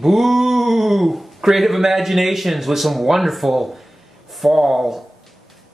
Boo! Creative imaginations with some wonderful fall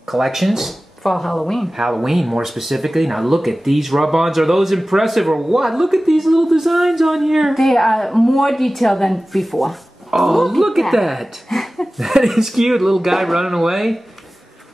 collections. Fall Halloween. Halloween, more specifically. Now look at these rub-ons. Are those impressive or what? Look at these little designs on here. They are more detailed than before. Oh, Look look, at at that. that is cute. Little guy running away.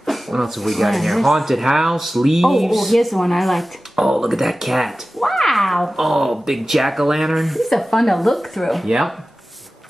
What else have we got in here? Haunted house, oh, leaves. Oh, oh, here's the one I liked. Oh, look at that cat. Wow. Oh, big jack-o'-lantern. These are fun to look through. Yep.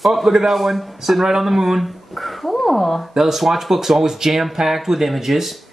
Oh, look at that one. Sitting right on the moon. Cool. The swatch book's always jam-packed with images.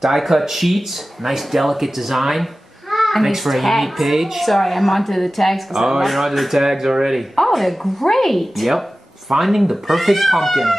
Die-cut sheets. Nice, delicate design. Ah, and Makes these for a unique page. Sorry, I'm onto the tags. I Oh, you're onto the tags already. oh, they're great. Yep. Finding the perfect pumpkin.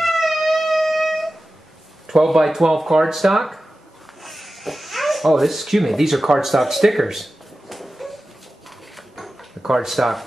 12 by 12 cardstock. Oh, this, excuse me, these are cardstock stickers. The cardstock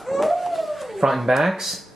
front and backs.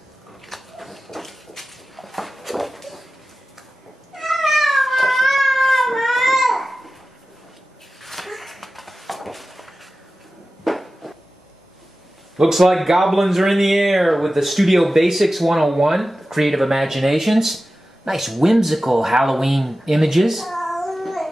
Looks like goblins are in the air with the Studio Basics 101, Creative Imaginations. Nice whimsical Halloween images.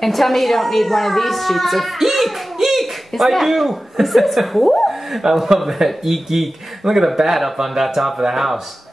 And tell me you don't need one of these sheets of Eek! Eek! Is I that- do! Is cool? I love that. Eek, eek. Look at the bat up on that top of the house.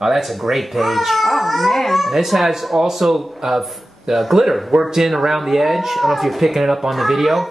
Oh, that's a great page. Oh man. This has also uh, f- uh, glitter worked in around the edge. I don't know if you're picking it up on the video.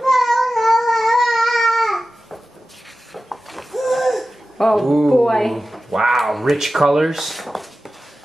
Oh Ooh. boy. Wow, rich colors.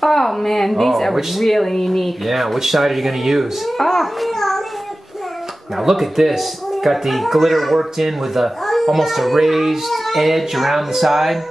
Oh man, these Oh, are which- really unique. Yeah, which side are you going to use? Oh, Now look at this. Got the glitter worked in with a almost a raised edge around the side.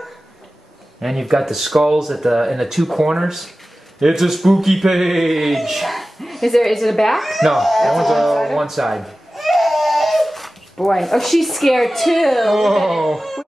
And you've got the skulls at the in the two corners. It's a spooky page. is there is it a back? No, that one's a one side. Boy, oh she's scared too. Oh.